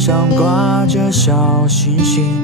上挂着小星星，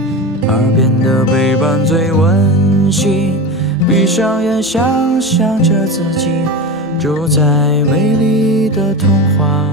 耳边的陪伴最温馨。闭上眼，想象着自己住在美丽的童话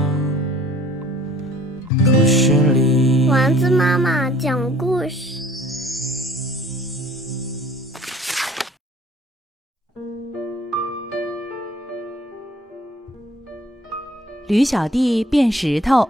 故事里。丸子妈妈讲故事。驴小弟变石头，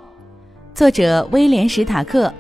作者威廉·史塔克，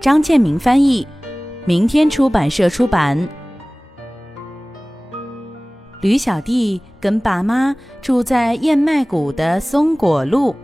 张建明翻译，明天出版社出版。驴小弟跟爸妈住在燕麦谷的松果路，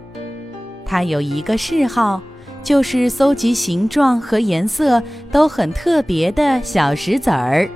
他有一个嗜好，就是搜集形状和颜色都很特别的小石子儿。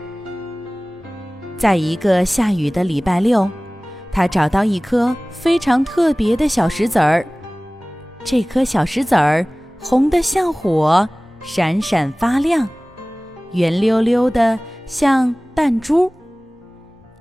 在一个下雨的礼拜六。他找到一颗非常特别的小石子儿，这颗小石子儿红得像火，闪闪发亮，圆溜溜的像弹珠。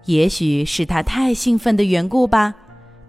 也许是他太兴奋的缘故吧，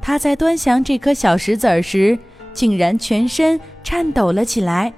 他在端详这颗小石子儿时，竟然全身颤抖了起来，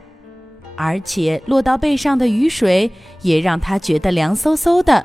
而且落到背上的雨水也让他觉得凉飕飕的。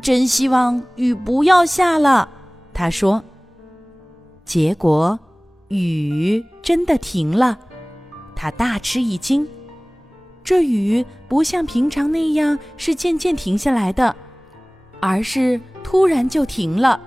真希望雨不要下了，他说。结果，雨真的停了，他大吃一惊。这雨不像平常那样是渐渐停下来的，而是突然就停了。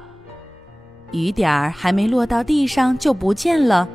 雨点儿还没落到地上就不见了，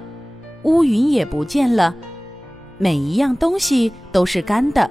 乌云也不见了，每一样东西都是干的，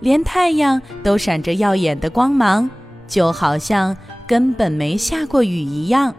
连太阳都闪着耀眼的光芒。就好像根本没下过雨一样。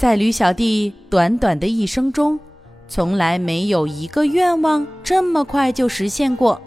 在驴小弟短短的一生中，从来没有一个愿望这么快就实现过。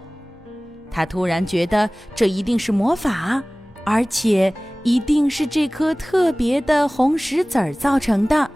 他突然觉得这一定是魔法，而且一定是这颗特别的红石子儿造成的。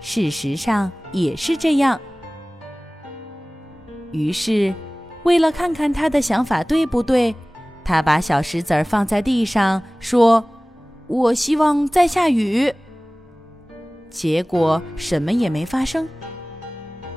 事实上也是这样。于是，为了看看他的想法对不对。他把小石子儿放在地上，说：“我希望在下雨。”结果什么也没发生。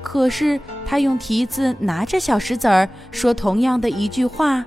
可是他用蹄子拿着小石子儿，说同样的一句话，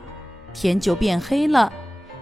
天就变黑了，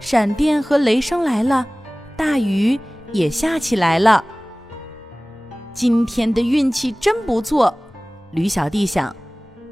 闪电和雷声来了，大雨也下起来了。今天的运气真不错，驴小弟想。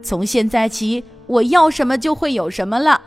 从现在起，我要什么就会有什么了。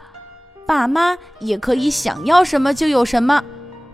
爸妈也可以想要什么就有什么，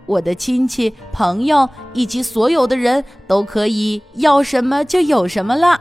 我的亲戚朋友以及所有的人都可以要什么就有什么了。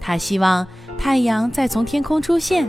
他希望太阳再从天空出现，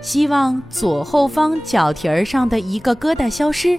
希望左后方脚蹄儿上的一个疙瘩消失，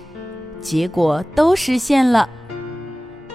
结果都实现了。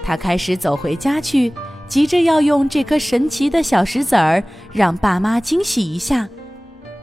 他开始走回家去，急着要用这颗神奇的小石子儿让爸妈惊喜一下。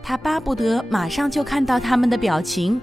他巴不得马上就看到他们的表情，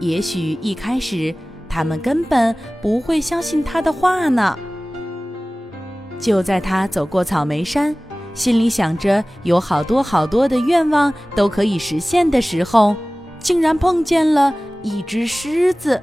也许一开始他们根本不会相信他的话呢。就在他走过草莓山，心里想着有好多好多的愿望都可以实现的时候，竟然碰见了一只狮子。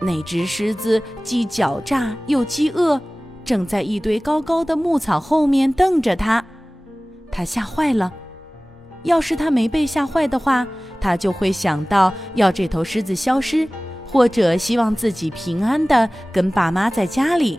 那只狮子既狡诈又饥饿，正在一堆高高的牧草后面瞪着他。他吓坏了。要是他没被吓坏的话，他就会想到要这头狮子消失，或者希望自己平安的跟爸妈在家里。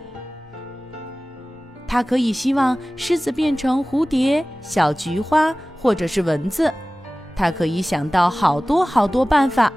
他可以希望狮子变成蝴蝶、小菊花，或者是蚊子。他可以想到好多好多办法，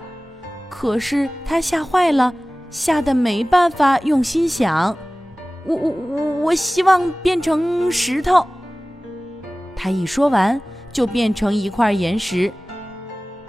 可是他吓坏了，吓得没办法用心想。我我我我希望变成石头。他一说完。就变成一块岩石。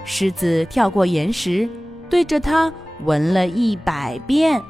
狮子跳过岩石，对着它闻了一百遍，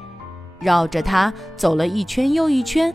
绕着它走了一圈又一圈，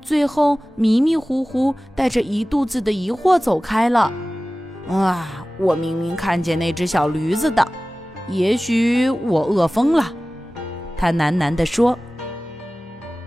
最后迷迷糊糊带着一肚子的疑惑走开了。啊，我明明看见那只小驴子的，也许我饿疯了。他喃喃地说。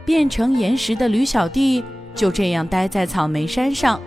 变成岩石的驴小弟就这样待在草莓山上。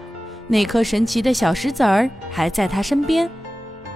那颗神奇的小石子儿还在他身边，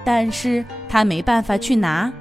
但是他没办法去拿。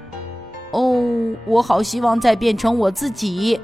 哦，我好希望再变成我自己，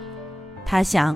他想。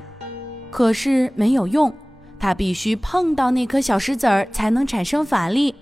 可是没有用，他必须碰到那颗小石子儿才能产生法力，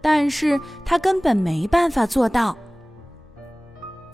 但是他根本没办法做到。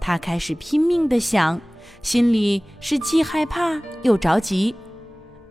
他开始拼命地想，心里是既害怕又着急。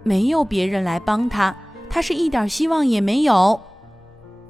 没有别人来帮他，他是一点希望也没有。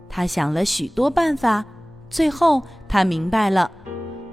他想了许多办法，最后他明白了，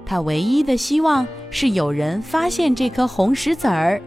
他唯一的希望是有人发现这颗红石子儿。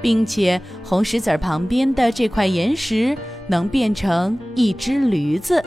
并且红石子儿旁边的这块岩石能变成一只驴子。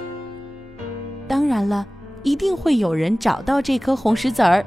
当然了，一定会有人找到这颗红石子儿，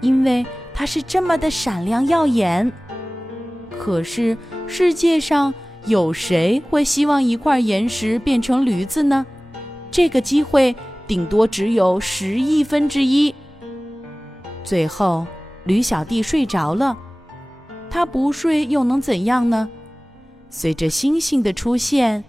因为它是这么的闪亮耀眼。可是世界上有谁会希望一块岩石变成驴子呢？这个机会顶多只有十亿分之一。最后，驴小弟睡着了。他不睡又能怎样呢？随着星星的出现，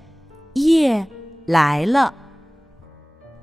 夜来了。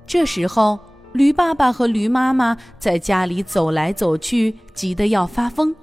这时候，驴爸爸和驴妈妈在家里走来走去，急得要发疯。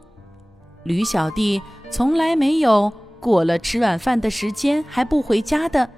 驴小弟从来没有过了吃晚饭的时间还不回家的，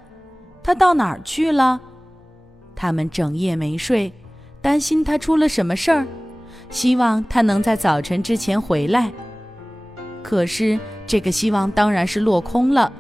他到哪儿去了？他们整夜没睡，担心他出了什么事儿，希望他能在早晨之前回来。可是，这个希望当然是落空了。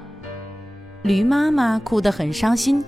驴妈妈哭得很伤心，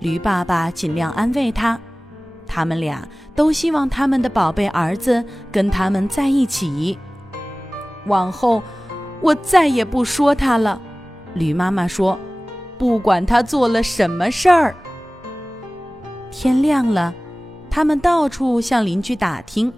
驴爸爸尽量安慰他。他们俩都希望他们的宝贝儿子跟他们在一起。往后，我再也不说他了。驴妈妈说：“不管他做了什么事儿。”天亮了，他们到处向邻居打听。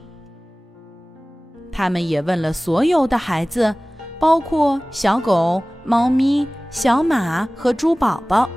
他们也问了所有的孩子。包括小狗、猫咪、小马和猪宝宝，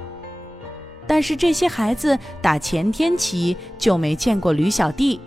但是这些孩子打前天起就没见过驴小弟。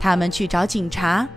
他们去找警察，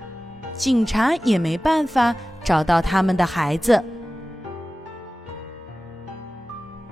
警察也没办法找到他们的孩子。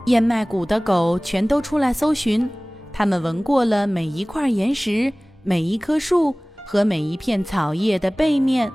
燕麦谷的狗全都出来搜寻，他们闻过了每一块岩石、每一棵树和每一片草叶的背面。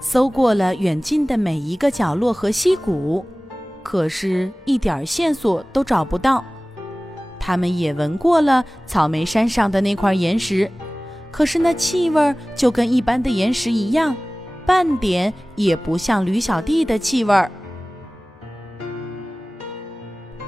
搜过了远近的每一个角落和溪谷，可是一点线索都找不到。他们也闻过了草莓山上的那块岩石，可是那气味就跟一般的岩石一样，半点也不像驴小弟的气味儿。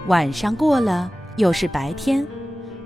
晚上过了又是白天，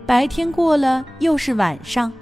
白天过了又是晚上，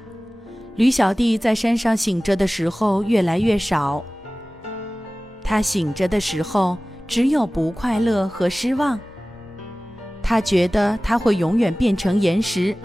驴小弟在山上醒着的时候越来越少。他醒着的时候，只有不快乐和失望。他觉得他会永远变成岩石。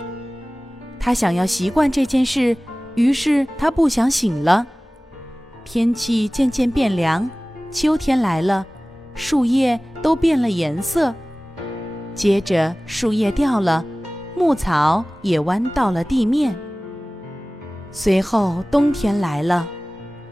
他想要习惯这件事，于是他不想醒了。天气渐渐变凉，秋天来了，树叶都变了颜色。接着树叶掉了，牧草也弯到了地面。随后冬天来了。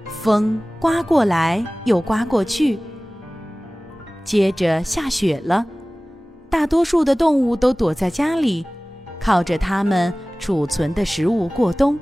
风刮过来又刮过去，接着下雪了。大多数的动物都躲在家里，靠着它们储存的食物过冬。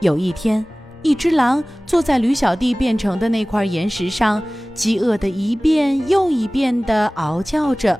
有一天，一只狼坐在驴小弟变成的那块岩石上，饥饿的一遍又一遍地嗷叫着。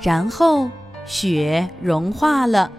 然后，雪融化了，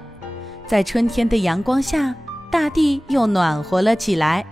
在春天的阳光下。大地又暖和了起来，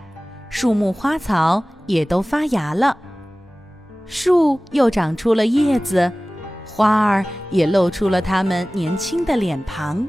树木花草也都发芽了，树又长出了叶子，花儿也露出了它们年轻的脸庞。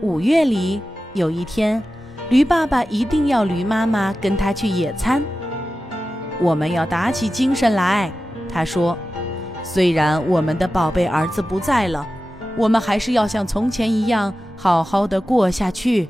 五月里有一天，驴爸爸一定要驴妈妈跟他去野餐。我们要打起精神来，他说。虽然我们的宝贝儿子不在了，我们还是要像从前一样好好的过下去。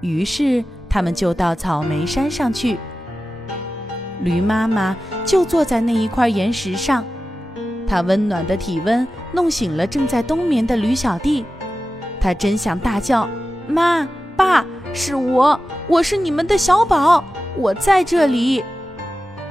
于是，他们就到草莓山上去。驴妈妈就坐在那一块岩石上，它温暖的体温弄醒了正在冬眠的驴小弟。他真想大叫：“妈，爸，是我，我是你们的小宝，我在这里。”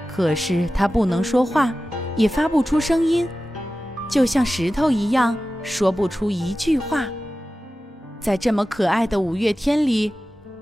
可是他不能说话，也发不出声音，就像石头一样，说不出一句话。在这么可爱的五月天里。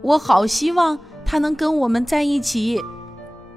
我好希望他能跟我们在一起，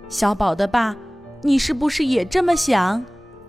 小宝的爸，你是不是也这么想？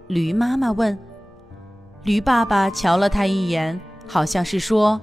驴妈妈问。驴爸爸瞧了他一眼，好像是说：“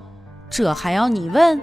这还要你问？”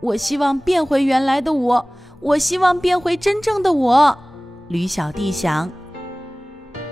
我希望变回原来的我，我希望变回真正的我。驴小弟想。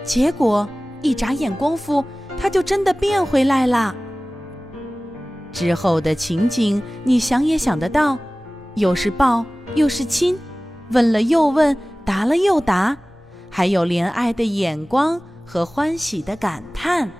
结果一眨眼功夫，他就真的变回来了。之后的情景，你想也想得到，又是抱又是亲，问了又问，答了又答，还有怜爱的眼光。和欢喜的感叹。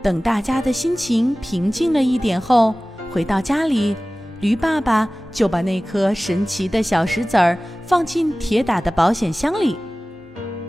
等大家的心情平静了一点后，回到家里，驴爸爸就把那颗神奇的小石子儿放进铁打的保险箱里。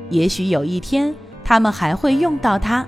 也许有一天他们还会用到它，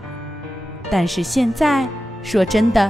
但是现在，说真的，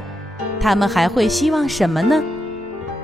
他们还会希望什么呢？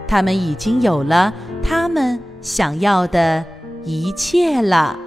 他们已经有了他们想要的一切了。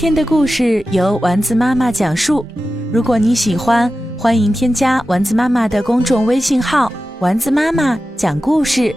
天的故事由丸子妈妈讲述。如果你喜欢，欢迎添加丸子妈妈的公众微信号“丸子妈妈讲故事”。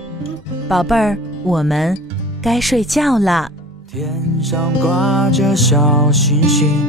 宝贝儿，我们该睡觉了。天上挂着小星星，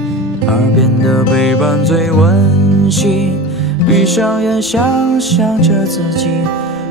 耳边的陪伴最温馨。闭上眼，想象着自己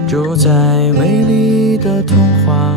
住在美丽的童话。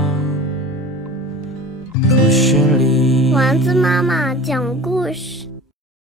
丸子妈妈讲故事。